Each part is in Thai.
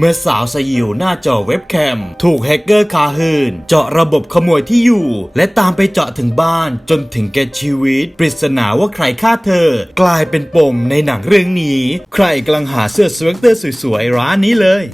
เมื่อสาวสยิวหน้าจอเว็บแคม ถูกแฮกเกอร์คาฮืนเจาะระบบขโมยที่อยู่ และตามไปเจาะถึงบ้านจนถึงแก่ชีวิต ปริศนาว่าใครฆ่าเธอ กลายเป็นปมในหนังเรื่องนี้ ใครกำลังหาเสื้อสเวกเตอร์สวยๆร้านนี้เลย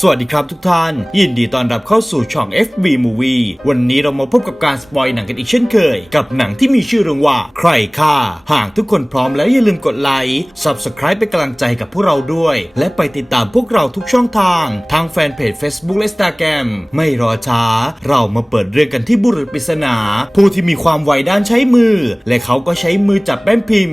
สวัสดีครับทุกท่าน ยินดีต้อนรับเข้าสู่ช่อง FB Movie วันนี้เรามาพบกับการสปอยหนังกันอีกเช่นเคย กับหนังที่มีชื่อเรื่องว่า ใครฆ่า หากทุกคนพร้อมแล้วอย่าลืมกดไลค์ Subscribe เป็นกำลังใจกับพวกเราด้วย และไปติดตามพวกเราทุกช่องทาง ทางแฟนเพจ Facebook และ Instagram ไม่รอช้า เรามาเปิดเรื่องกันที่บุรุษปริศนา ผู้ที่มีความไวด้านใช้มือ และเขาก็ใช้มือจับแป้นพิม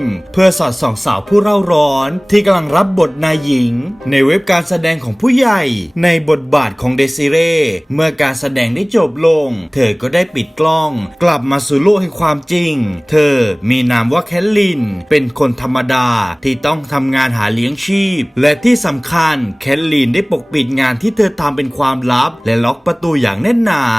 พ์ เพื่อสอดส่องสาวผู้เร่าร้อน ที่กำลังรับบทนายหญิง ในเว็บการแสดงของผู้ใหญ่ในบทบาทของเดซิเร่เมื่อการแสดงได้จบลง เธอก็ได้ปิดกล้อง กลับมาสู่โลกแห่งความจริง เธอมีนามว่าแคทลิน เป็นคนธรรมดาที่ต้องทำงานหาเลี้ยงชีพ และที่สำคัญแคทลินได้ปกปิดงานที่เธอทำเป็นความลับ และล็อกประตูอย่างแน่นหนา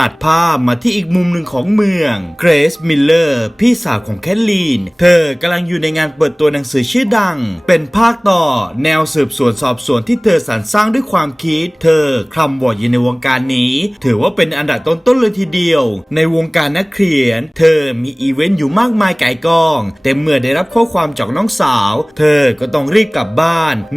ตัดภาพมาที่อีกมุมหนึ่งของเมืองเกรซมิลเลอร์พี่สาวของแคทลีนเธอกำลังอยู่ในงานเปิดตัวหนังสือชื่อดัง เป็นภาคต่อแนวสืบสวนสอบสวนที่เธอสรรสร้างด้วยความคิดเธอคลำบอดอยู่ในวงการนี้ ถือว่าเป็นอันดับต้นๆเลยทีเดียว ในวงการนักเขียน เธอมีอีเวนต์อยู่มากมายไก่กอง แต่เมื่อได้รับข้อความจากน้องสาว เธอก็ต้องรีบกลับบ้าน เ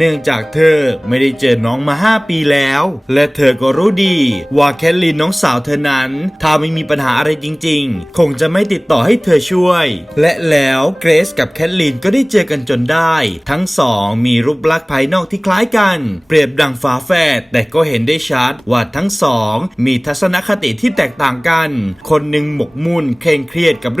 นื่องจากเธอไม่ได้เจอน้องมา 5 ปีแล้ว และเธอก็รู้ดี ว่าแคทลีนน้องสาวเธอนั้น ถ้าไม่มีปัญหาอะไรจริง ๆ คงจะไม่ติดต่อให้เธอช่วย และแล้วเกรซกับแคทลีนก็ได้เจอกันจนได้ ทั้งสองมีรูปลักษณ์ภายนอกที่คล้ายกัน เปรียบดังฝาแฝดแต่ก็เห็นได้ชัดว่าทั้งสอง มีทัศนคติที่แตกต่างกัน คนหนึ่งหมกมุ่นเคร่งเครียดกับเ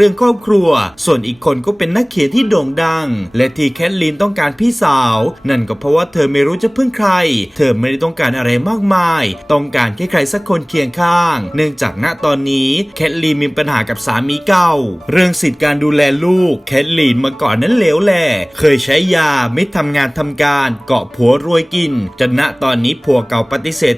รื่องครอบครัว ส่วนอีกคนก็เป็นนักเขียนที่โด่งดัง และที่แคทลีนต้องการพี่สาว นั่นก็เพราะว่าเธอไม่รู้จะพึ่งใคร เธอไม่ได้ต้องการอะไรมากมาย ต้องการแค่ใครสักคนเคียงข้าง เนื่องจากณตอนนี้แคทลีนมีปัญหากับสามีเก่า เรื่องสิทธิการดูแลลูกแคทลีนเมื่อก่อนนั้นเหลวแหล่เคยใช้ยาไม่ทำงานทำการ เกาะผัวรวยกินจนณตอนนี้ผัวเก่าปฏิเสธ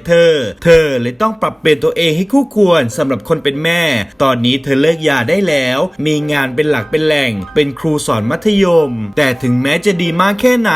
เธอ เธอเลยต้องปรับเปลี่ยนตัวเองให้คู่ควรสำหรับคนเป็นแม่ ตอนนี้เธอเลิกยาได้แล้ว มีงานเป็นหลักเป็นแหล่ง เป็นครูสอนมัธยม แต่ถึงแม้จะดีมากแค่ไหน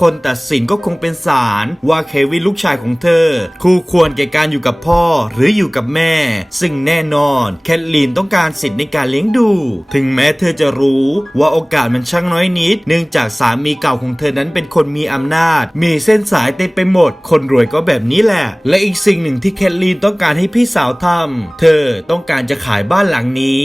คนตัดสินก็คงเป็นศาลว่าเควินลูกชายของเธอ คู่ควรแก่การอยู่กับพ่อหรืออยู่กับแม่ ซึ่งแน่นอน แคทลีนต้องการสิทธิ์ในการเลี้ยงดู ถึงแม้เธอจะรู้ว่าโอกาสมันช่างน้อยนิด เนื่องจากสามีเก่าของเธอนั้นเป็นคนมีอำนาจ มีเส้นสายเต็มไปหมด คนรวยก็แบบนี้แหละ และอีกสิ่งหนึ่งที่แคทลีนต้องการให้พี่สาวทำเธอต้องการจะขายบ้านหลังนี้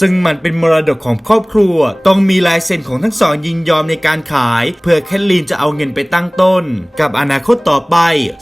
ซึ่งมันเป็นมรดกของครอบครัว ต้องมีลายเซ็นของทั้งสองยินยอมในการขาย เพื่อแคทลีนจะเอาเงินไปตั้งต้น กับอนาคตต่อไป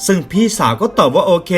ซึ่งพี่สาวก็ตอบว่าโอเค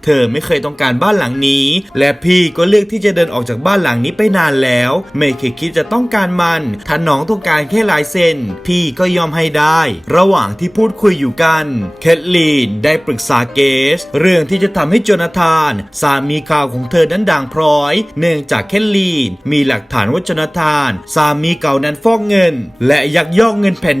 เธอไม่เคยต้องการบ้านหลังนี้ และพี่ก็เลือกที่จะเดินออกจากบ้านหลังนี้ไปนานแล้ว ไม่เคยคิดจะต้องการมัน ถ้าน้องต้องการแค่ลายเซ็นพี่ก็ยอมให้ได้ ระหว่างที่พูดคุยอยู่กันแคทลีนได้ปรึกษาเกส เรื่องที่จะทำให้โจนาธาน สามีข่าวของเธอนั้นด่างพร้อย เนื่องจากแคทลีน มีหลักฐานว่าโจนาธาน สามีเก่านั้นฟอกเงิน และยักยอกเงินแผ่น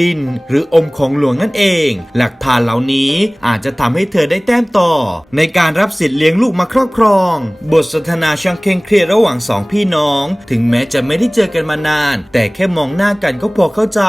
ดิน หรืออมของหลวงนั่นเอง หลักฐานเหล่านี้อาจจะทำให้เธอได้แต้มต่อ ในการรับสิทธิ์เลี้ยงลูกมาครอบครอง บทสนทนาช่างเคร่งเครียดระหว่างสองพี่น้อง ถึงแม้จะไม่ได้เจอกันมานาน แต่แค่มองหน้ากันก็พอเข้าใจ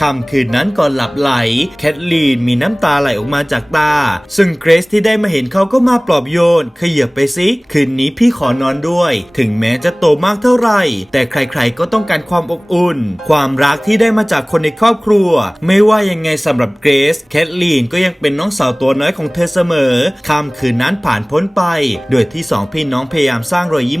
คำคืนนั้นก่อนหลับไหล แคทลีนมีน้ำตาไหลออกมาจากตา ซึ่งเกรซที่ได้มาเห็นเขาก็มาปลอบโยน ขยับไปสิคืนนี้พี่ขอนอนด้วย ถึงแม้จะโตมากเท่าไหร่ แต่ใครๆก็ต้องการความอบอุ่น ความรักที่ได้มาจากคนในครอบครัว ไม่ว่ายังไงสำหรับเกรซแคทลีนก็ยังเป็นน้องสาวตัวน้อยของเธอเสมอค่ำคืนนั้นผ่านพ้นไป โดยที่สองพี่น้องพยายามสร้างรอยยิ้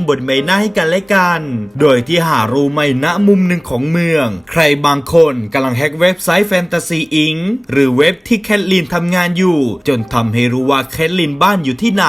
มบนใบหน้าให้กันและกัน โดยที่หารู้ไม่ณมุมหนึ่งของเมือง ใครบางคนกำลังแฮ็กเว็บไซต์แฟนตาซีอิงหรือเว็บที่แคทลีนทำงานอยู่ จนทำให้รู้ว่าแคทลีนบ้านอยู่ที่ไหน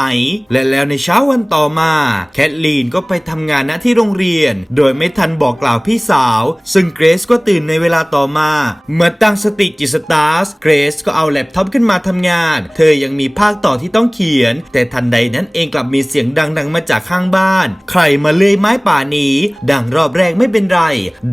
และแล้วในเช้าวันต่อมา แคทลีนก็ไปทำงานณที่โรงเรียน โดยไม่ทันบอกกล่าวพี่สาว ซึ่งเกรซก็ตื่นในเวลาต่อมา เมื่อตั้งสติจิตสตาร์สเกรซก็เอาแล็ปท็อปขึ้นมาทำงาน เธอยังมีภาคต่อที่ต้องเขียน แต่ทันใดนั้นเองกลับมีเสียงดังๆมาจากข้างบ้าน ใครมาเลื่อยไม้ป่านี้ ดังรอบแรกไม่เป็นไร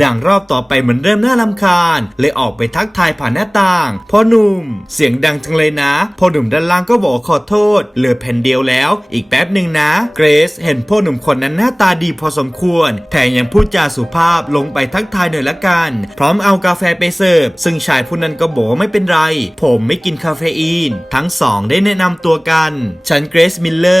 ดังรอบต่อไปเหมือนเริ่มน่ารำคาญ เลยออกไปทักทายผ่านหน้าต่าง พ่อหนุ่ม เสียงดังจังเลยนะ พ่อหนุ่มด้านล่างก็บอกขอโทษ เหลือแผ่นเดียวแล้ว อีกแป๊บหนึ่งนะ เกรซเห็นพ่อหนุ่มคนนั้นหน้าตาดีพอสมควร แถมยังพูดจาสุภาพลงไปทักทายหน่อยละกัน พร้อมเอากาแฟไปเสิร์ฟ ซึ่งชายผู้นั้นก็บอกว่าไม่เป็นไร ผมไม่กินคาเฟอีน ทั้งสองได้แนะนำตัวกัน ฉันเกรซมิลเลอ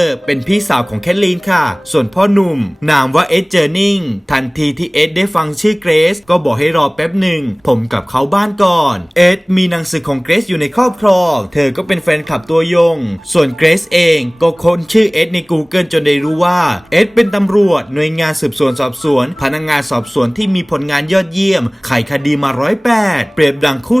ร์เป็นพี่สาวของแคทลีนค่ะ ส่วนพ่อหนุ่ม นามว่าเอ็ดเจอร์นิงทันทีที่เอ็ดได้ฟังชื่อเกรซก็บอกให้รอแป๊บหนึ่ง ผมกลับเขาบ้านก่อน เอ็ดมีหนังสือของเกรซอยู่ในครอบครอง เธอก็เป็นแฟนคลับตัวยงส่วนเกรซเองก็ค้นชื่อเอ็ดใน Google จนได้รู้ว่าเอ็ดเป็นตำรวจหน่วยงานสืบสวนสอบสวน พนักงานสอบสวนที่มีผลงานยอดเยี่ยม ไขคดีมาร้อยแปดเปรียบดังคู่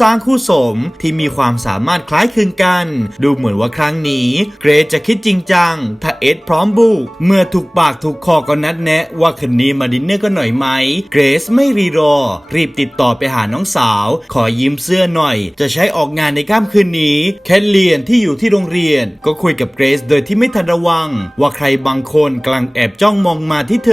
สร้างคู่สม ที่มีความสามารถคล้ายคลึงกัน ดูเหมือนว่าครั้งนี้ เกรซจะคิดจริงจัง ถ้าเอ็ดพร้อมบุกเมื่อถูกปากถูกคอก็นัดแนะว่าคืนนี้มาดินเนอร์กันหน่อยไหม เกรซไม่รีรอ รีบติดต่อไปหาน้องสาว ขอยืมเสื้อหน่อย จะใช้ออกงานในค่ำคืนนี้ แคทเลียนที่อยู่ที่โรงเรียนก็คุยกับเกรซโดยที่ไม่ทันระวัง ว่าใครบางคนกำลังแอบจ้องมองมาที่เธ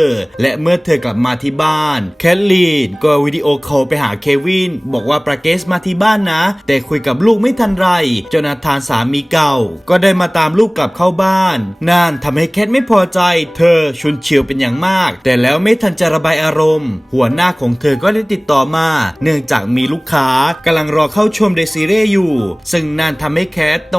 อ และเมื่อเธอกลับมาที่บ้าน แคทเลียนก็วิดีโอคอลไปหาเควิน บอกว่าประเกสมาที่บ้านนะ แต่คุยกับลูกไม่ทันไรจนาธานสามีเก่า ก็ได้มาตามลูกกลับเข้าบ้าน นั่นทำให้แคทไม่พอใจ เธอชุนเฉียวเป็นอย่างมาก แต่แล้วไม่ทันจะระบายอารมณ์ หัวหน้าของเธอก็ได้ติดต่อมา เนื่องจากมีลูกค้ากำลังรอเข้าชมเดซิเร่อยู่ ซึ่งนั่นทำให้แคทต้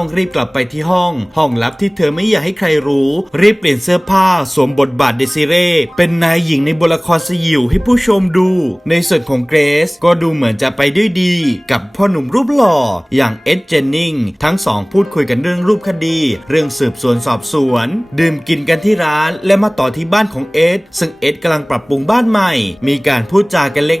องรีบกลับไปที่ห้อง ห้องลับที่เธอไม่อยากให้ใครรู้ รีบเปลี่ยนเสื้อผ้าสวมบทบาทเดซิเร่เป็นนายหญิงในบทละครสยิวให้ผู้ชมดู ในส่วนของเกรซก็ดูเหมือนจะไปด้วยดี กับพ่อหนุ่มรูปหล่ออย่างเอ็ดเจนนิงทั้งสองพูดคุยกันเรื่องรูปคดี เรื่องสืบสวนสอบสวน ดื่มกินกันที่ร้าน และมาต่อที่บ้านของเอ็ดซึ่งเอ็ดกำลังปรับปรุงบ้านใหม่ มีการพูดจากันเล็ก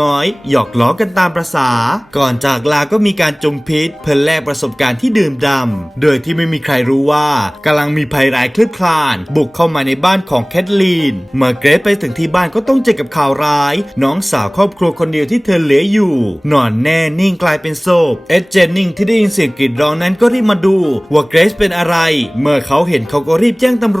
น้อย หยอกล้อกันตามประษา ก่อนจากลาก็มีการจุมพิษเพื่อแลกประสบการณ์ที่ดื่มดำโดยที่ไม่มีใครรู้ว่ากำลังมีภัยร้ายคลืบคลาน บุกเข้ามาในบ้านของแคทลีน เมื่อเกรซไปถึงที่บ้านก็ต้องเจอกับข่าวร้าย น้องสาวครอบครัวคนเดียวที่เธอเหลืออยู่ นอนแน่นิ่งกลายเป็นศพเอ็ดเจนนิงที่ได้ยินเสียงกรีดร้องนั้นก็รีบมาดู ว่าเกรซเป็นอะไร เมื่อเขาเห็นเขาก็รีบแจ้งตำ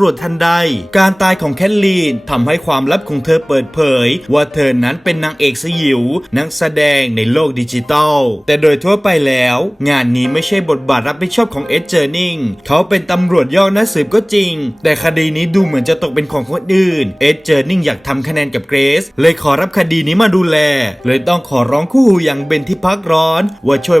รวจทันใด การตายของแคทลีนทำให้ความลับของเธอเปิดเผย ว่าเธอนั้นเป็นนางเอกสยิวนักแสดงในโลกดิจิตอลแต่โดยทั่วไปแล้ว งานนี้ไม่ใช่บทบาทรับผิดชอบของเอ็ดเจอร์นิงเขาเป็นตำรวจย่อนักสืบก็จริง แต่คดีนี้ดูเหมือนจะตกเป็นของคนอื่น เอ็ดเจอร์นิ่งอยากทำคะแนนกับเกรซเลยขอรับคดีนี้มาดูแล เลยต้องขอร้องคู่หูอย่างเบนที่พักร้อน ว่าช่วย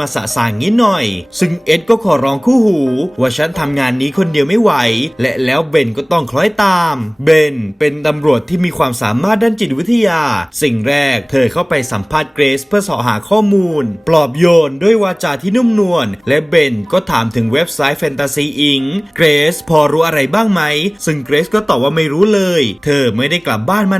มาสะสางงี้หน่อย ซึ่งเอ็ดก็ขอร้องคู่หู ว่าฉันทำงานนี้คนเดียวไม่ไหว และแล้วเบนก็ต้องคล้อยตาม เบนเป็นตำรวจที่มีความสามารถด้านจิตวิทยา สิ่งแรก เธอเข้าไปสัมภาษณ์เกรซเพื่อสาะหาข้อมูล ปลอบโยนด้วยวาจาที่นุ่มนวลและเบนก็ถามถึงเว็บไซต์แฟนตาซีอิงเกรซพอรู้อะไรบ้างไหม ซึ่งเกรซก็ตอบว่าไม่รู้เลย เธอไม่ได้กลับบ้านมา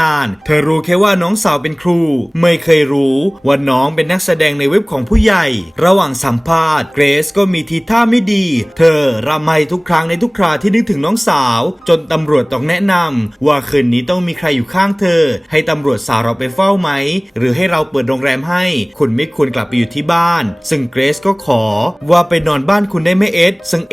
นาน เธอรู้แค่ว่าน้องสาวเป็นครู ไม่เคยรู้ว่าน้องเป็นนักแสดงในเว็บของผู้ใหญ่ ระหว่างสัมภาษณ์เกรซก็มีทีท่าไม่ดี เธอรำไห้ทุกครั้งในทุกคราที่นึกถึงน้องสาว จนตำรวจต้องแนะนำว่าคืนนี้ต้องมีใครอยู่ข้างเธอ ให้ตำรวจสาวเราไปเฝ้าไหม หรือให้เราเปิดโรงแรมให้ คุณไม่ควรกลับไปอยู่ที่บ้าน ซึ่งเกรซก็ขอว่าไปนอนบ้านคุณได้ไหมเอ็ดซึ่งเ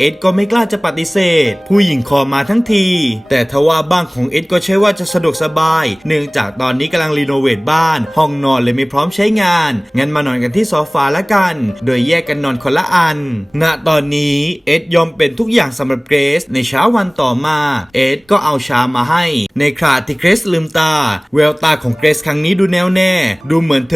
อ็ดก็ไม่กล้าจะปฏิเสธ ผู้หญิงขอมาทั้งที แต่ทว่าบ้านของเอ็ดก็ใช่ว่าจะสะดวกสบาย เนื่องจากตอนนี้กำลังรีโนเวทบ้าน ห้องนอนเลยไม่พร้อมใช้งาน งั้นมานอนกันที่โซฟาละกัน โดยแยกกันนอนคนละอัน ณ ตอนนี้เอ็ดยอมเป็นทุกอย่างสำหรับเกรซในเช้าวันต่อมา เอ็ดก็เอาชามาให้ ในขณะที่เกรซลืมตา แววตาของเกรซครั้งนี้ดูแน่วแน่ ดูเหมือนเธ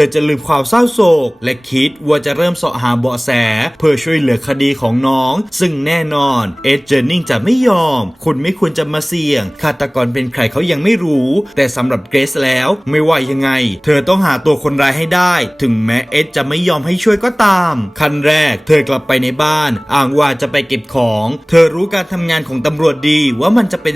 อจะลืมความเศร้าโศก และคิดว่าจะเริ่มเสาะหาเบาะแส เพื่อช่วยเหลือคดีของน้อง ซึ่งแน่นอน เอ็ดเจอร์นิงจะไม่ยอม คุณไม่ควรจะมาเสี่ยง ฆาตกรเป็นใครเขายังไม่รู้ แต่สำหรับเกรซแล้วไม่ว่ายังไง เธอต้องหาตัวคนร้ายให้ได้ ถึงแม้เอ็ดจะไม่ยอมให้ช่วยก็ตาม ขั้นแรก เธอกลับไปในบ้าน อ้างว่าจะไปเก็บของ เธอรู้การทำงานของตำรวจดีว่ามันจะเป็น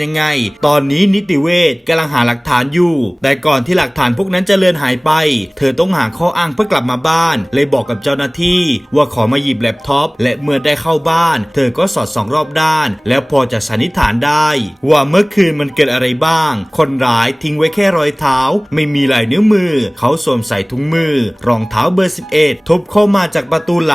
ยังไง ตอนนี้นิติเวชกำลังหาหลักฐานอยู่ แต่ก่อนที่หลักฐานพวกนั้นจะเลือนหายไป เธอต้องหาข้ออ้างเพื่อกลับมาบ้าน เลยบอกกับเจ้าหน้าที่ ว่าขอมาหยิบแล็ปท็อปและเมื่อได้เข้าบ้าน เธอก็สอดส่องรอบด้าน แล้วพอจะสันนิษฐานได้ ว่าเมื่อคืนมันเกิดอะไรบ้าง คนร้ายทิ้งไว้แค่รอยเท้า ไม่มีลายนิ้วมือ เขาสวมใส่ถุงมือ รองเท้าเบอร์ 11ทุบเข้ามาจากประตูห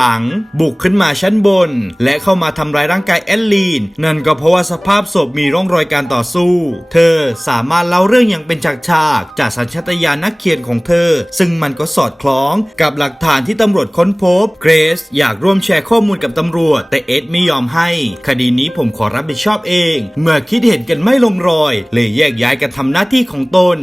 ลัง บุกขึ้นมาชั้นบน และเข้ามาทำร้ายร่างกายแอลลีน นั่นก็เพราะว่าสภาพศพมีร่องรอยการต่อสู้ เธอสามารถเล่าเรื่องอย่างเป็นฉากๆจากสัญชาตญาณนักเขียนของเธอ ซึ่งมันก็สอดคล้องกับหลักฐานที่ตำรวจค้นพบ เกรซอยากร่วมแชร์ข้อมูลกับตำรวจ แต่เอ็ดไม่ยอมให้ คดีนี้ผมขอรับผิดชอบเอง เมื่อคิดเห็นกันไม่ลงรอย เลยแยกย้ายกันทำหน้าที่ของตน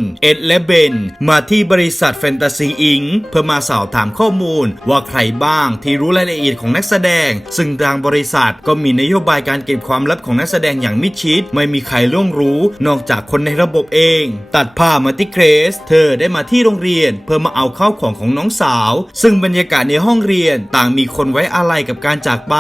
เอ็ดและเบน มาที่บริษัทแฟนตาซีอิงเพื่อมาสอบถามข้อมูล ว่าใครบ้างที่รู้รายละเอียดของนักแสดง ซึ่งทางบริษัทก็มีนโยบายการเก็บความลับของนักแสดงอย่างมิดชิด ไม่มีใครล่วงรู้ นอกจากคนในระบบเอง ตัดภาพมาที่เกรซเธอได้มาที่โรงเรียน เพื่อมาเอาเข้าวของของน้องสาว ซึ่งบรรยากาศในห้องเรียนต่างมีคนไว้อาลัยกับการจากไป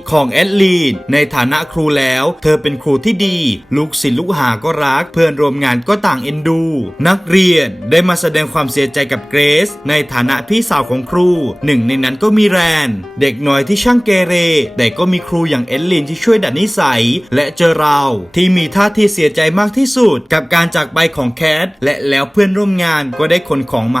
ของแอดลีนในฐานะครูแล้ว เธอเป็นครูที่ดี ลูกศิษย์ลูกหาก็รัก เพื่อนร่วมงานก็ต่างเอ็นดู นักเรียนได้มาแสดงความเสียใจกับเกรซในฐานะพี่สาวของครู หนึ่งในนั้นก็มีแรน เด็กน้อยที่ช่างเกเร แต่ก็มีครูอย่างเอลลินที่ช่วยดัดนิสัย และเจอเราที่มีท่าทีเสียใจมากที่สุด กับการจากไปของแคทและแล้วเพื่อนร่วมงานก็ได้ขนของมา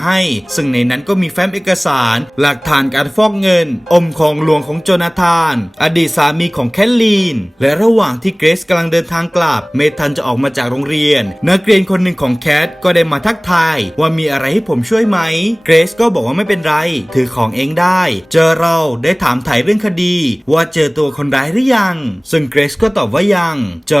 ให้ ซึ่งในนั้นก็มีแฟ้มเอกสาร หลักฐานการฟอกเงิน อมของหลวงของโจนาธาน อดีตสามีของแคทลีน และระหว่างที่เกรซกำลังเดินทางกลับ เมทันจะออกมาจากโรงเรียน นักเรียนคนหนึ่งของแคทก็ได้มาทักทายว่ามีอะไรให้ผมช่วยไหม เกรซก็บอกว่าไม่เป็นไร ถือของเองได้ เจอเราได้ถามถ่ายเรื่องคดี ว่าเจอตัวคนร้ายหรือยัง ซึ่งเกรซก็ตอบว่ายัง เจอ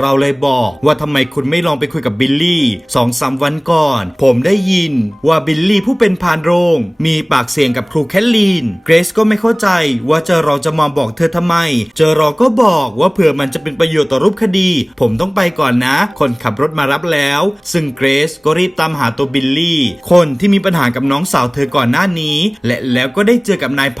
เราเลยบอกว่าทำไมคุณไม่ลองไปคุยกับบิลลี่สองสามวันก่อน ผมได้ยินว่าบิลลี่ผู้เป็นพานโรง มีปากเสียงกับครูแคทลีน เกรซก็ไม่เข้าใจว่าเจอเราจะมาบอกเธอทำไม เจอเราก็บอกว่าเผื่อมันจะเป็นประโยชน์ต่อรูปคดี ผมต้องไปก่อนนะ คนขับรถมารับแล้ว ซึ่งเกรซก็รีบตามหาตัวบิลลี่ คนที่มีปัญหากับน้องสาวเธอก่อนหน้านี้ และแล้วก็ได้เจอกับนายพ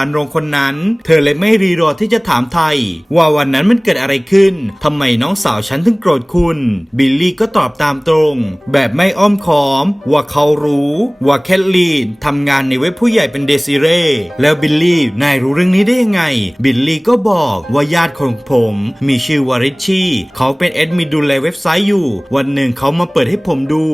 านโรงคนนั้น เธอเลยไม่รีรอที่จะถามไทย ว่าวันนั้นมันเกิดอะไรขึ้นทำไมน้องสาวฉันถึงโกรธคุณ บิลลี่ก็ตอบตามตรง แบบไม่อ้อมค้อม ว่าเขารู้ ว่าแคทลีนทำงานในเว็บผู้ใหญ่เป็นเดซิเร่แล้วบิลลี่นายรู้เรื่องนี้ได้ยังไง บิลลี่ก็บอกว่าญาติของผม มีชื่อวาริชี่เขาเป็นแอดมินดูแลเว็บไซต์อยู่ วันหนึ่งเขามาเปิดให้ผมดู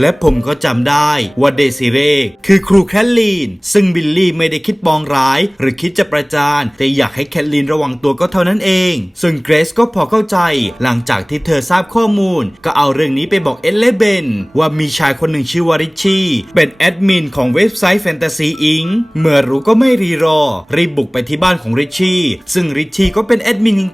และผมก็จำได้ว่าเดซิเร่คือครูแคทลีน ซึ่งบิลลี่ไม่ได้คิดปองร้าย หรือคิดจะประจาน แต่อยากให้แคทลีนระวังตัวก็เท่านั้นเอง ซึ่งเกรซก็พอเข้าใจ หลังจากที่เธอทราบข้อมูล ก็เอาเรื่องนี้ไปบอกเอลเลเบนว่ามีชายคนหนึ่งชื่อวาริชี่เป็นแอดมินของเว็บไซต์แฟนตาซีอิงเมื่อรู้ก็ไม่รีรอรีบบุกไปที่บ้านของริชี่ซึ่งริชชี่ก็เป็นแอดมินจ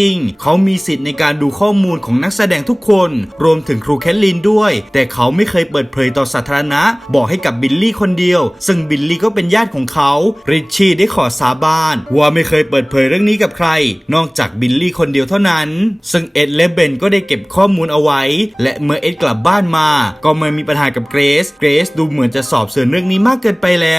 ริงๆเขามีสิทธิ์ในการดูข้อมูลของนักแสดงทุกคน รวมถึงครูแคทลินด้วย แต่เขาไม่เคยเปิดเผยต่อสาธารณะ บอกให้กับบิลลี่คนเดียว ซึ่งบิลลี่ก็เป็นญาติของเขาริชชี่ได้ขอสาบานว่าไม่เคยเปิดเผยเรื่องนี้กับใคร นอกจากบิลลี่คนเดียวเท่านั้น ซึ่งเอ็ดและเบนก็ได้เก็บข้อมูลเอาไว้ และเมื่อเอ็ดกลับบ้านมา ก็ไม่มีปัญหากับเกรซเกรซดูเหมือนจะสอบเสวนเรื่องนี้มากเกินไปแล้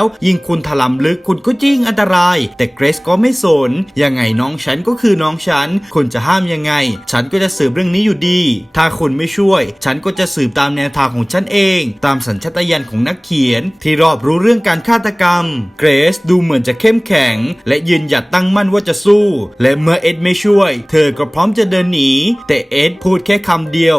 ว ยิ่งคุณถลำลึกคุณก็ยิ่งอันตราย แต่เกรซก็ไม่สนยังไงน้องฉันก็คือน้องฉันคุณจะห้ามยังไง ฉันก็จะสืบเรื่องนี้อยู่ดี ถ้าคุณไม่ช่วย ฉันก็จะสืบตามแนวทางของฉันเอง ตามสัญชาตญาณของนักเขียน ที่รอบรู้เรื่องการฆาตกรรม เกรซดูเหมือนจะเข้มแข็ง และยืนหยัดตั้งมั่นว่าจะสู้ และเมื่อเอ็ดไม่ช่วย เธอก็พร้อมจะเดินหนี แต่เอ็ดพูดแค่คำเดียว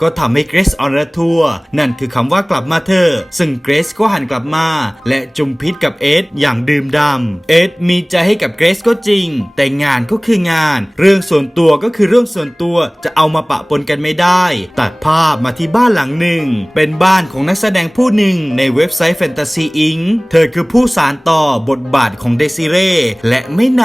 ก็ทำให้เกรซอ่อนระทัวนั่นคือคำว่ากลับมาเธอ ซึ่งเกรซก็หันกลับมา และจุมพิษกับเอ็ดอย่างดื่มดำเอ็ดมีใจให้กับเกรซก็จริง แต่งานก็คืองาน เรื่องส่วนตัวัวก็คือเรื่องส่วนตัวจะเอามาปะปนกันไม่ได้ ตัดภาพมาที่บ้านหลังหนึ่ง เป็นบ้านของนักแสดงผู้หนึ่งในเว็บไซต์แฟนตาซีอิงเธอคือผู้สารต่อบทบาทของเดซิเร่และไม่น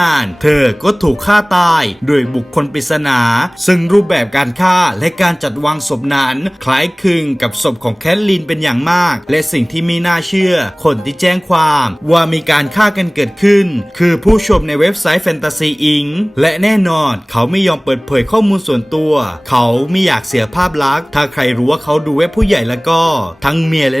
าน เธอก็ถูกฆ่าตายโดยบุคคลปริศนา ซึ่งรูปแบบการฆ่าและการจัดวางศพนั้น คล้ายคลึงกับศพของแคทลินเป็นอย่างมาก และสิ่งที่ไม่น่าเชื่อ คนที่แจ้งความว่ามีการฆ่ากันเกิดขึ้น คือผู้ชมในเว็บไซต์แฟนตาซีอิงและแน่นอนเขาไม่ไม่ยอมเปิดเผยข้อมูลส่วนตัว เขาไม่อยากเสียภาพลักษณ์ ถ้าใครรู้ว่าเขาดูเว็บผู้ใหญ่แล้วก็ ทั้งเมียและ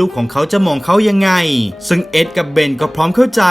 ลูกของเขาจะมองเขายังไง ซึ่งเอ็ดกับเบนก็พร้อมเข้าใจ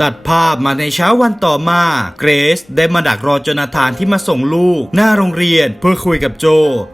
ตัดภาพมาในเช้าวันต่อมา เกรซได้มาดักรอจนาธานที่มาส่งลูก หน้าโรงเรียนเพื่อคุยกับโจ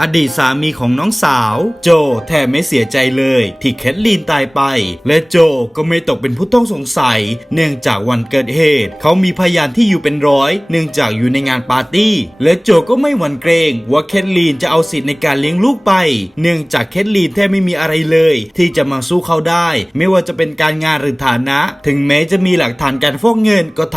อดีตสามีของน้องสาว โจแทบไม่เสียใจเลย ที่แคทลีนตายไป และโจก็ไม่ตกเป็นผู้ต้องสงสัย เนื่องจากวันเกิดเหตุ เขามีพยานที่อยู่เป็นร้อย เนื่องจากอยู่ในงานปาร์ตี้และโจก็ไม่หวั่นเกรงว่าแคทลีนจะเอาสิทธิ์ในการเลี้ยงลูกไป เนื่องจากแคทลีนแทบไม่มีอะไรเลย ที่จะมาสู้เขาได้ ไม่ว่าจะเป็นการงานหรือฐานะ ถึงแม้จะมีหลักฐานการฟอกเงินก็ท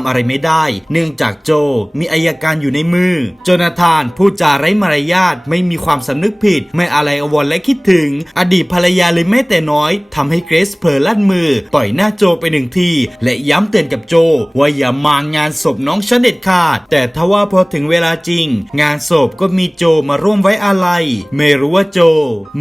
ำอะไรไม่ได้ เนื่องจากโจมีอายการอยู่ในมือโจนาธานพูดจาไร้มารยาทไม่มีความสำนึกผิด ไม่อะไรอววรและคิดถึง อดีตภรรยาเลยแม้แต่น้อยทำให้เกรซเผลอลั่นมือ ต่อยหน้าโจไปหนึ่งที และย้ำเตือนกับโจว่าอย่ามางานศพน้องฉันเด็ดขาด แต่ทว่าพอถึงเวลาจริงงานศพก็มีโจมาร่วมไว้อาลัยไม่รู้ว่าโจ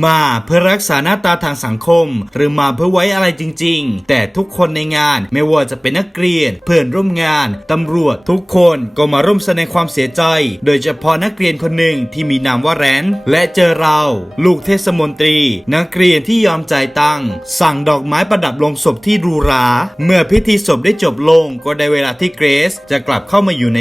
มาเพื่อรักษาหน้าตาทางสังคม หรือมาเพื่อไว้อะไรจริง ๆ แต่ทุกคนในงานไม่ว่าจะเป็นนักเรียน เพื่อนร่วมงาน ตำรวจทุกคนก็มาร่วมแสดงความเสียใจ โดยเฉพาะนักเรียนคนหนึ่งที่มีนามว่าแรนและเจอเรา ลูกเทศมนตรี นักเรียนที่ยอมจ่ายตังค์สั่งดอกไม้ประดับลงศพที่รูรา เมื่อพิธีศพได้จบลงก็ได้เวลาที่เกรซจะกลับเข้ามาอยู่ใน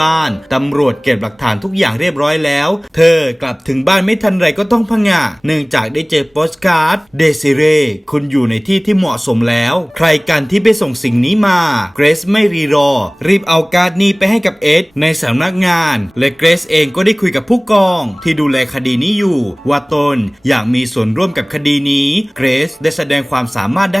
บ้าน ตำรวจเก็บหลักฐานทุุกอย่างเรียบร้อยแล้ว เธอกลับถึงบ้านไม่ทันไรก็ต้องพะงะเนื่องจากได้เจอโปสการ์ดเดซิเร่คุณอยู่ในที่ที่เหมาะสมแล้ว ใครกันที่ไปส่งสิ่งนี้มาเกรซไม่รีรอ รีบเอาการ์ดนี้ไปให้กับเอ็ดในสำนักงาน และเกรซเองก็ได้คุยกับผู้กอง ที่ดูแลคดีนี้อยู่ ว่าตนอยากมีส่วนร่วมกับคดีนี้เกรซได้แสดงความสามารถด้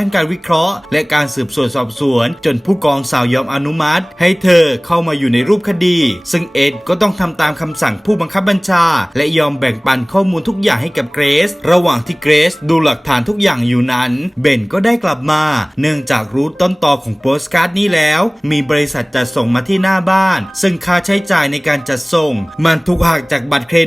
านการวิเคราะห์ และการสืบสวนสอบสวน จนผู้กองสาวยอมอนุมัติ ให้เธอเข้ามาอยู่ในรูปคดี ซึ่งเอ็ดก็ต้องทำตามามคำสั่งผู้บังคับบัญชา และยอมแบ่งปันข้อมูลทุกอย่างให้กับเกรซระหว่างที่เกรซดูหลักฐานทุกอย่างอยู่นั้น เบนก็ได้กลับมา เนื่องจากรู้ต้นตอของโปสการ์ดนี้แล้ว มีบริษัทจัดส่งมาที่หน้าบ้าน ซึ่งค่าใช้จ่ายในการจัดส่ง มันถูกหักจากบัตรเคร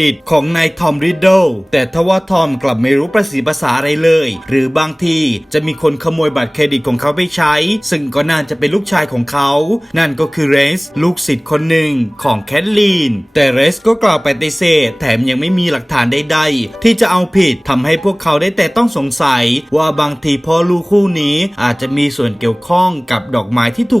ดิตของนายทอมริดเดิลแต่ทว่าทอมกลับไม่รู้ประสีภาษาอะไรเลย หรือบางทีจะมีคนขโมยบัตรเครดิตของเขาไปใช้ ซึ่งก็น่าจะเป็นลูกชายของเขา นั่นก็คือเรสลูกศิษย์คนหนึ่งของแคทลีนแต่แต่เรสก็กล่าวปฏิเสธ แถมยังไม่มีหลักฐานใดๆ ที่จะเอาผิดทำให้พวกเขาได้แต่ต้องสงสัย ว่าบางทีพ่อลูกคู่นี้อาจจะมีส่วนเกี่ยวข้องกับดอกไม้ที่ถู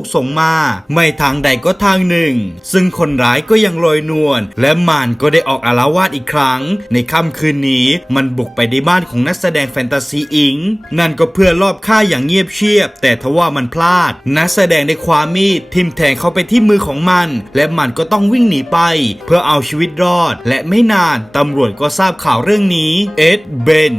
กส่งมา ไม่ทางใดก็ทางหนึ่ง ซึ่งคนร้ายก็ยังลอยนวลและมันก็ได้ออกอารวาสอีกครั้ง ในค่ำคืนนี้มันบุกไปในบ้านของนักแสดงแฟนตาซีอิง นั่นก็เพื่อลอบฆ่าอย่างเงียบเชียบ แต่ทว่ามันพลาด นักแสดงได้คว้ามมีดทิ่มแทงเข้าไปที่มือของมัน และมันก็ต้องวิ่งหนีไปเพื่อเอาชีวิตรอด และไม่นานตำรวจก็ทราบข่าวเรื่องนี้ เอ็ดเบน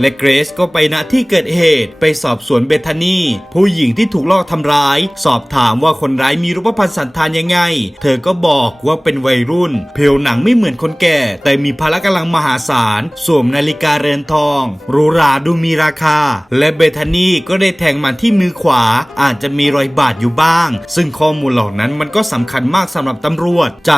และเกรซก็ไปณที่เกิดเหตุไปสอบสวนเบธานีผู้หญิงที่ถูกลอบทำร้าย สอบถามว่าคนร้ายมีรูปพรรณสันธานยังไง เธอก็บอกว่าเป็นวัยรุ่นผิวหนังไม่เหมือนคนแก่ แต่มีพละกำลังมหาศาล สวมนาฬิกาเรือนทองหรูหราดูมีราคา และเบธานีก็ได้แทงมันที่มือขวา อาจจะมีรอยบาดอยู่บ้าง ซึ่งข้อมูลเหล่านั้นมันก็สำคัญมากสำหรับตำรวจ จา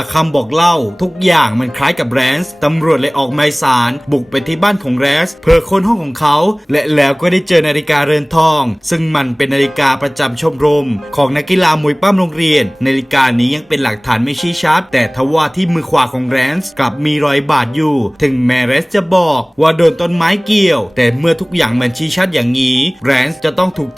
กคำบอกเล่าทุกอย่างมันคล้ายกับแรนส์ตำรวจเลยออกหมายสารบุกไปที่บ้านของแรนส์เพื่อค้นห้องของเขา และแล้วก็ได้เจอนาฬิกาเรือนทอง ซึ่งมันเป็นนาฬิกาประจำชมรม ของนักกีฬามวยปั้มโรงเรียน นาฬิกานี้ยังเป็นหลักฐานไม่ชี้ชัด แต่ทว่าที่มือขวาของแรนส์กลับมีรอยบาดอยู่ ถึงแม้แรนส์จะบอกว่าโดนต้นไม้เกี่ยว แต่เมื่อทุกอย่างมันชี้ชัดอย่างนี้แรนส์จะต้องถูก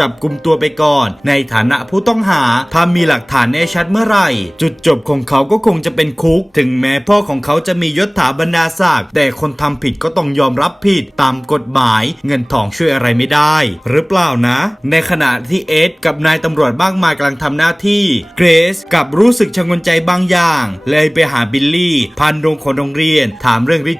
จับกุมตัวไปก่อน ในฐานะผู้ต้องหาถ้ามีหลักฐานแน่ชัดเมื่อไหร่ จุดจบของเขาก็คงจะเป็นคุก ถึงแม้พ่อของเขาจะมียศถาบรรดาศักดิ์แต่คนทำผิดก็ต้องยอมรับผิดตามกฎหมายเงินทองช่วยอะไรไม่ได้ หรือเปล่านะ ในขณะที่เอ็ดกับนายตำรวจมากมายกำลังทำหน้าที่เกรซกับรู้สึกชงนใจบางอย่าง เลยไปหาบิลลี่พันโรงของโรงเรียน ถามเรื่องริช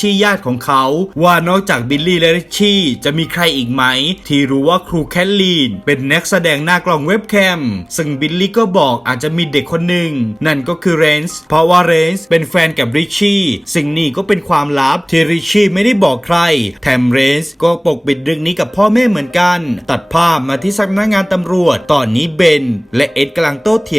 ชี่ญาติของเขา ว่านอกจากบิลลี่และริชชี่จะมีใครอีกไหม ที่รู้ว่าครูแคทลีน เป็นนักแสดงหน้ากล้องเว็บแคม ซึ่งบิลลี่ก็บอกอาจจะมีเด็กคนหนึ่ง นั่นก็คือเรนส์เพราะว่าเรนส์เป็นแฟนกับริชชี่สิ่งนี้ก็เป็นความลับที่ริชชี่ไม่ได้บอกใคร แถมเรนส์ก็ปกปิดเรื่องนี้กับพ่อแม่เหมือนกัน ตัดภาพมาที่สำนักงานตำรวจ ตอนนี้เบน และเอ็ดกำลังโต้เถี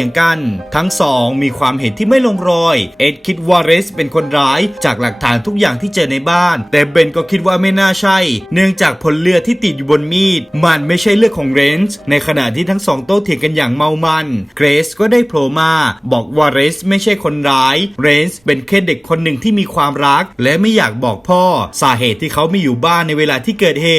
ยงกัน ทั้งสองมีความเห็นที่ไม่ลงรอย เอ็ดคิดว่าเรนส์เป็นคนร้ายจากหลักฐานทุกอย่างที่เจอในบ้าน แต่เบนก็คิดว่าไม่น่าใช่ เนื่องจากผลเลือดที่ติดอยู่บนมีด มันไม่ใช่เลือดของเรนส์ในขณะที่ทั้งสองโต้เถียงกันอย่างเมามัน เกรซก็ได้โผล่มา บอกว่าเรนส์ไม่ใช่คนร้าย เรนส์เป็นแค่เด็กคนหนึ่งที่มีความรัก และไม่อยากบอกพ่อ สาเหตุที่เขาไม่อยู่บ้านในเวลาที่เกิดเห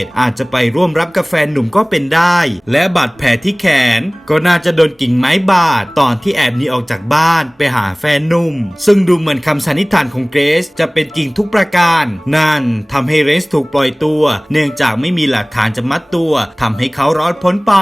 ตุ อาจจะไปร่วมรับกาแฟนหนุ่มก็เป็นได้ และบาดแผลที่แขน ก็น่าจะโดนกิ่งไม้บาดตอนที่แอบหนีออกจากบ้านไปหาแฟนหนุ่ม ซึ่งดูเหมือนคำสันนิษฐานของเกรซจะเป็นจริงทุกประการ นั่นทำให้เรสถูกปล่อยตัว เนื่องจากไม่มีหลักฐานจะมัดตัวทำให้เขารอดพ้นไป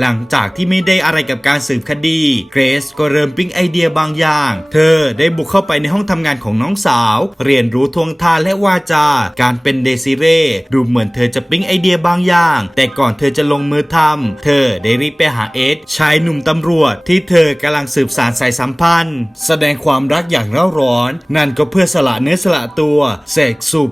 หลังจากที่ไม่ได้อะไรกับการสืบคดี เกรซก็เริ่มปิ๊งไอเดียบางอย่าง เธอได้บุกเข้าไปในห้องทำงานของน้องสาว เรียนรู้ทวงท่าและวาจา การเป็นเดซิเร่ดูเหมือนเธอจะปิ๊งไอเดียบางอย่าง แต่ก่อนเธอจะลงมือทำเธอได้รีบไปหาเอ็ดชายหนุ่มตำรวจ ที่เธอกำลังสืบสารสายสัมพันธ์ แสดงความรักอย่างเร่าร้อน นั่นก็เพื่อสละเนื้อสละตัวเสกสูบ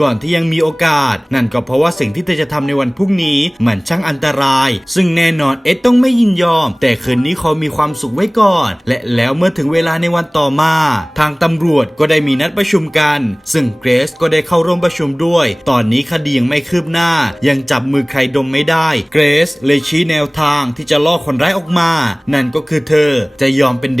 ก่อนที่ยังมีโอกาส นั่นก็เพราะว่าสิ่งที่เธอจะทำในวันพรุ่งนี้มันช่างอันตราย ซึ่งแน่นอนเอ็ดต้องไม่ยินยอม แต่คืนนี้เขามีความสุขไว้ก่อน และแล้วเมื่อถึงเวลาในวันต่อมา ทางตำรวจก็็ได้มีนัดประชุมกัน ซึ่งเกรซก็ได้เข้าร่วมประชุมด้วย ตอนนี้คดียังไม่คืบหน้า ยังจับมือใครดมไม่ได้ เกรซเลยชี้แนวทางที่จะล่อคนร้ายออกมา นั่นก็คือเธอจะยอมเป็นเ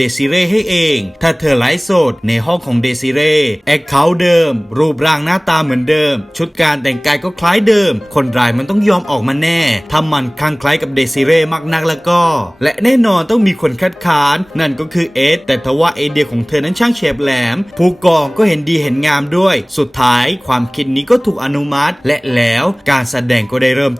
ดซิเร่ให้เอง ถ้าเธอไลฟ์สดในห้องของเดซิเร่แอคเคาท์เดิม รูปร่างหน้าตาเหมือนเดิม ชุดการแต่งกายก็คล้ายเดิม คนร้ายมันต้องยอมออกมาแน่ ถ้ามันคลั่งคล้ายกับเดซิเร่มากนักแล้วก็ และแน่นอนต้องมีคนคัดค้าน นั่นก็คือเอสแต่ทว่าไอเดียของเธอนั้นช่างเฉียบแหลมผู้กองก็เห็นดีเห็นงามด้วย สุดท้ายความคิดนี้ก็ถูกอนุมัติ และแล้วการแสดงก็ได้เริ่ม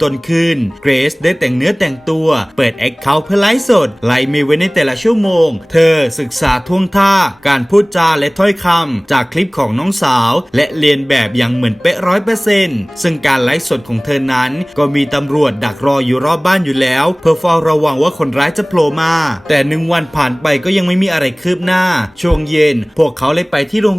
ต้นขึ้น เกรซได้แต่งเนื้อแต่งตัว เปิดแอคเคาท์เพื่อไลฟ์สด ไลฟ์เมไว้ในแต่ละชั่วโมง เธอศึกษาท่วงท่า การพูดจาและถ้อยคำจากคลิปของน้องสาว และเรียนแบบอย่างเหมือนเป๊ะร้อยเปอร์เซ็นต์ซึ่งการไลฟ์สดของเธอนั้น ก็มีตำรวจดักรออยู่รอบบ้านอยู่แล้ว เพื่อเฝ้าระวังว่าคนร้ายจะโผล่มา แต่หนึ่งวันผ่านไปก็ยังไม่มีอะไรคืบหน้า ช่วงเย็น พวกเขาเลยไปที่โรง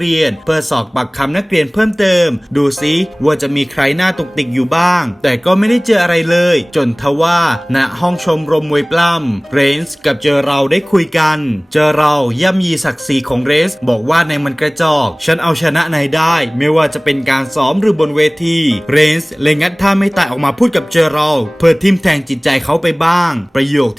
เรียน เพื่อสอบปากคำนักเรียนเพิ่มเติม ดูซิว่าจะมีใครหน้าตุกติกอยู่บ้าง แต่ก็ไม่ได้เจออะไรเลย จนทว่าณห้องชมรมมวยปล้ำเรนส์กับเจอเราได้คุยกัน เจอเราย่ำยีศักดิ์ศรีของเรส บอกว่านายมันกระจอก ฉันเอาชนะนายได้ ไม่ว่าจะเป็นการซ้อมหรือบนเวทีเรนส์เลยงัดท่าไม่ตายออกมาพูดกับเจอเราเพื่อทิมแทงจิตใจเขาไปบ้าง ประโยค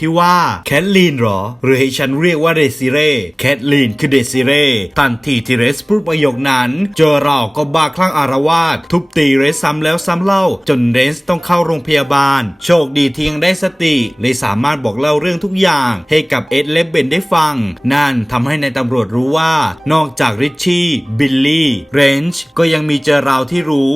ที่ว่าแคทลีนหรอ หรือให้ฉันเรียกว่าเดซิเร่แคทลีนคือเดซิเร่ทันทีที่เรสสพูดประโยคนั้น เจอเราก็บ้าคลั่งอารวาสทุบตีเรสซ้ำแล้วซ้ำเล่า จนเรสต้องเข้าโรงพยาบาล โชคดีที่ยังได้สติเลยสามารถบอกเล่าเรื่องทุกอย่าง ให้กับเอ็ดแลเบนได้ฟัง นั่นทำให้ในายตำรวจรู้ว่า นอกจากริชชี่บิลลี่เรนจ์ก็ยังมีเจอเราที่รู้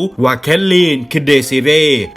ว่าแคทลีนคือเดซิเร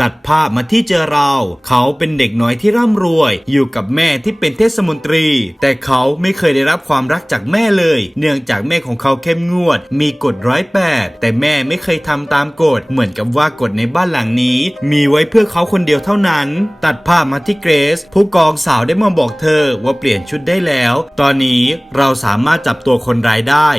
ตัดภาพมาที่เจอเรา เขาเป็นเด็กน้อยที่ร่ำรวย อยู่กับแม่ที่เป็นเทศมนตรี แต่เขาไม่เคยได้รับความรักจากแม่เลย เนื่องจากแม่ของเขาเข้มงวด มีกฎร้อยแปดแต่แม่ไม่เคยทำตามกฎเหมือนกับว่ากฎในบ้านหลังนี้ มีไว้เพื่อเขาคนเดียวเท่านั้น ตัดภาพมาที่เกรซ ผู้กองสาวได้มาบอกเธอว่าเปลี่ยนชุดได้แล้ว ตอนนี้เราสามารถจับตัวคนร้ายได้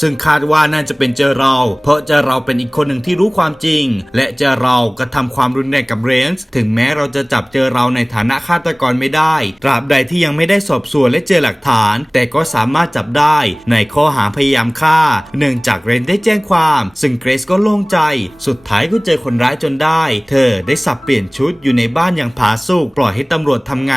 ซึ่งคาดว่าน่าจะเป็นเจอเรา เพราะเจอเราเป็นอีกคนหนึ่งที่รู้ความจริง และเจอเรากระทำความรุนแรงกับเรนส์ถึงแม้เราจะจับเจอเราในฐานะฆาตกรไม่ได้ ตราบใดที่ยังไม่ได้สอบสวนและเจอหลักฐาน แต่ก็สามารถจับได้ในข้อหาพยายามฆ่าเนื่องจากเรนได้แจ้งความ ซึ่งเกรซก็โล่งใจ สุดท้ายก็เจอคนร้ายจนได้ เธอได้สับเปลี่ยนชุดอยู่ในบ้านอย่างผาสุกปล่อยให้ตำรวจทำงา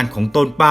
นของตนไป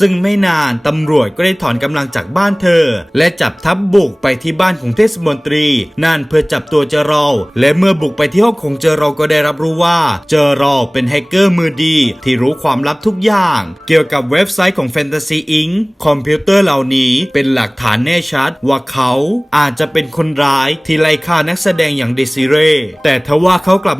ซึ่งไม่นานตำรวจก็ได้ถอนกำลังจากบ้านเธอ และจับทัพบุกไปที่บ้านของเทศมนตรีนั่นเพื่อจับตัวเจอราและเมื่อบุกไปที่ห้องของเจอเราก็ได้รับรู้ว่าเจอราเป็นแฮกเกอร์มือดี ที่รู้ความลับทุกอย่าง เกี่ยวกับเว็บไซต์ของ Fantasy Inc. คอมพิวเตอร์เหล่านี้เป็นหลักฐานแน่ชัดว่าเขาอาจจะเป็นคนร้ายที่ไล่ฆ่านักแสดงอย่างเดซิเร่แต่ทว่าเขากลับ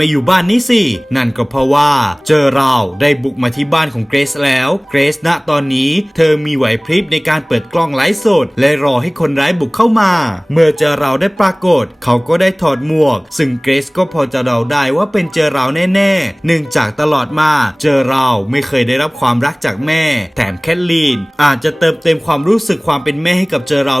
มาอยู่บ้านนี้สินั่นก็เพราะว่าเจอเราได้บุกมาที่บ้านของเกรซแล้วเกรซณตอนนี้ เธอมีไหวพริบในการเปิดกล้องไลฟ์สด และรอให้คนร้ายบุกเข้ามา เมื่อเจอเราได้ปรากฏ เขาก็ได้ถอดหมวก ซึ่งเกรซก็พอจะเดาได้ว่าเป็นเจอเราแน่ๆเนื่องจากตลอดมาเจอเราไม่เคยได้รับความรักจากแม่ แถมแคทลีนอาจจะเติมเต็มความรู้สึกความเป็นแม่ให้กับเจอเรา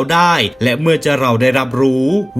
ได้ และเมื่อเจอเราได้รับรู้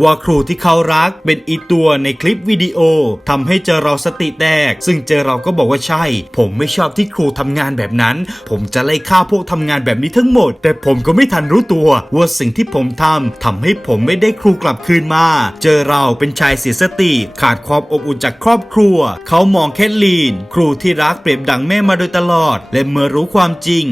ว่าครูที่เขารักเป็นอีตัวในคลิปวิดีโอทำให้เจอเราสติแตก ซึ่งเจอเราก็บอกว่าใช่ ผมไม่ชอบที่ครูทำงานแบบนั้น ผมจะไล่ฆ่าพวกทำงานแบบนี้ทั้งหมด แต่ผมก็ไม่ทันรู้ตัว ว่าสิ่งที่ผมทำทำให้ผมไม่ได้ครูกลับคืนมา เจอเราเป็นชายเสียสติ ขาดความอบอุ่นจากครอบครัว เขามองแคทลีน ครูที่รักเปรียบดังแม่มาโดยตลอด และเมื่อรู้ความจริง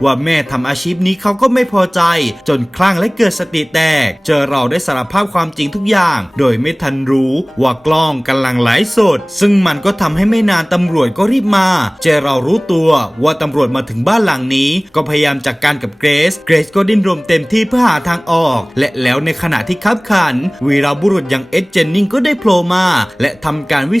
ว่าแม่ทำอาชีพนี้เขาก็ไม่พอใจ จนคลั่งและเกิดสติแตก เจอเราได้สารภาพความจริงทุกอย่าง โดยไม่ทันรู้ว่ากล้องกำลังไลฟ์สด ซึ่งมันก็ทำให้ไม่นานตำรวจก็รีบมา เจอเรารู้ตัวว่าตำรวจมาถึงบ้านหลังนี้ ก็พยายามจัดกการกับเกรซ เกรซก็ดิ้นรนเต็มที่เพื่อหาทางออก และแล้วในขณะที่คับขัน วีรบุรุษอย่างเอ็ดเจนนิงก็ได้โผล่มา และทำการวิ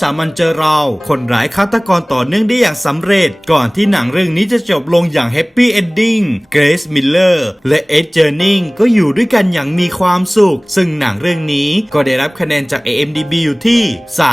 สามันเจอเรา คนร้ายฆาตกรต่อเนื่องได้อย่างสำเร็จ ก่อนที่หนังเรื่องนี้จะจบลงอย่างแฮปปี้เอนดิ้ง เกรซมิลเลอร์และเอ็ดเจอนิงก็อยู่ด้วยกันอย่างมีความสุข ซึ่งหนังเรื่องนี้ ก็ได้รับคะแนนจาก AMDB อยู่ที่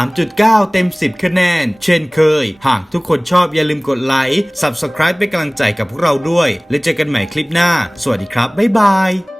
3.9 เต็ม 10 คะแนน เช่นเคย หากทุกคนชอบอย่าลืมกดไลค์ Subscribe เป็นกำลังใจกับพวกเราด้วย และเจอกันใหม่คลิปหน้า สวัสดีครับ บ๊ายบาย